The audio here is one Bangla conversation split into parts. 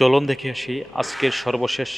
চলন দেখে আসি, আজকের সর্বশেষ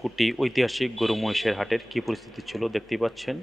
কুটি ঐতিহাসিক গরু মহিষের হাটের কী পরিস্থিতি ছিল দেখতেই পাচ্ছেন।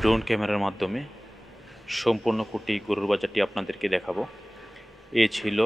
ড্রোন ক্যামেরার মাধ্যমে সম্পূর্ণ কুটি গরুর বাজারটি আপনাদেরকে দেখাবো। এ ছিল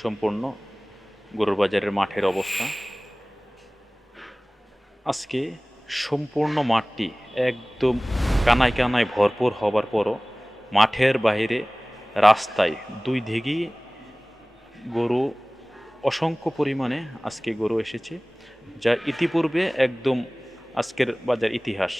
সম্পূর্ণ গরুর বাজারের মাঠের অবস্থা। আজকে সম্পূর্ণ মাঠটি একদম কানায় কানায় ভরপুর হবার পরও মাঠের বাইরে রাস্তায় দুই দিকেই গরু অসংখ্য পরিমাণে আজকে গরু এসেছে, যা ইতিপূর্বে একদম আজকের বাজার ইতিহাস।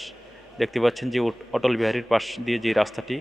দেখতে পাচ্ছেন যে অটল বিহারীর পাশ দিয়ে যে রাস্তাটি,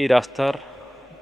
এই রাস্তার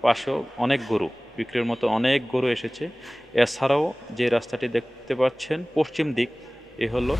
পাশেও অনেক গরু, বিক্রির মতো অনেক গরু এসেছে। এছাড়াও যে রাস্তাটি দেখতে পাচ্ছেন পশ্চিম দিক, এ হলো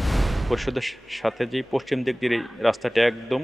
পরিষদের সাথে যে পশ্চিম দিক দিয়ে রাস্তাটি একদম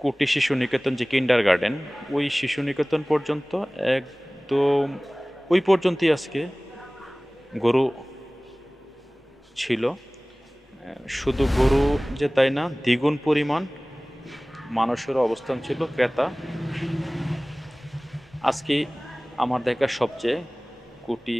কুটি শিশু নিকেতন যে কিন্ডার গার্ডেন, ওই শিশু নিকেতন পর্যন্ত একদম, ওই পর্যন্তই আজকে গরু ছিল। শুধু গরু যে তাই না, দ্বিগুণ পরিমাণ মানুষের অবস্থান ছিল, ক্রেতা। আজকে আমার দেখা সবচেয়ে কুটি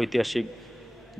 ঐতিহাসিক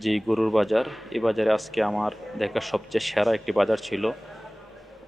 যে গরুর বাজার এই বাজারে আজকে আমার দেখা সবচেয়ে সেরা একটি বাজার ছিল।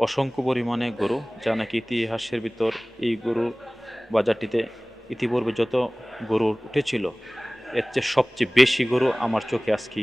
অসংখ্য পরিমাণে গরু, যা নাকি ইতিহাসের ভিতর এই গরু বাজারটিতে ইতিপূর্বে যত গরু উঠেছিল এর চেয়ে সবচেয়ে বেশি গরু আমার চোখে আজকে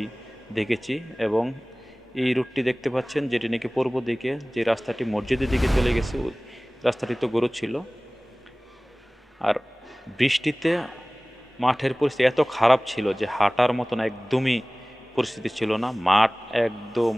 দেখেছি এবং এই রুটটি দেখতে পাচ্ছেন যেটি নাকি পূর্ব দিকে যে রাস্তাটি মসজিদের দিকে চলে গেছে, ওই রাস্তাটি তো গরু ছিল। আর বৃষ্টিতে মাঠের পরিস্থিতি এত খারাপ ছিল যে হাঁটার মতন একদমই পরিস্থিতি ছিল না। মাঠ একদম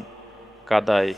কাদায়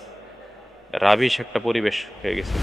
রাবিশ একটা পরিবেশ হয়ে গেছিল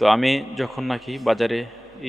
তো আমি যখন নাকি বাজারে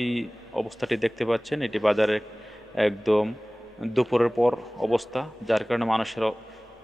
এই অবস্থাটি দেখতে পাচ্ছেন, এটি বাজারে একদম দুপুরের পর অবস্থা, যার কারণে মানুষের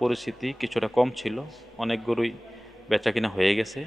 পরিস্থিতি কিছুটা কম ছিল। অনেক গরুই বেচা কিনা হয়ে গেছে।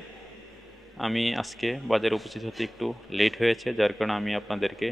আমি আজকে বাজারে উপস্থিত হতে একটু লেট হয়েছে, যার কারণে আমি আপনাদেরকে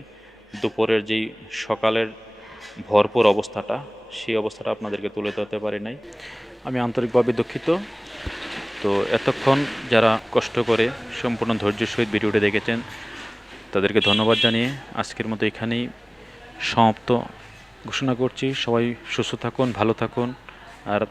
দুপুরের যেই সকালের ভরপুর অবস্থাটা, সেই অবস্থাটা আপনাদেরকে তুলে ধরতে পারি নাই। আমি আন্তরিকভাবে দুঃখিত। তো এতক্ষণ যারা কষ্ট করে সম্পূর্ণ ধৈর্যের সহিত ভিডিওটি দেখেছেন, তাদেরকে ধন্যবাদ জানিয়ে আজকের মতো এখানেই সমাপ্ত ঘোষণা করছি। সবাই সুস্থ থাকুন, ভালো থাকুন। আর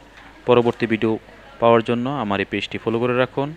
পরবর্তী ভিডিও পাওয়ার জন্য আমার এই পেজটি ফলো করে রাখুন।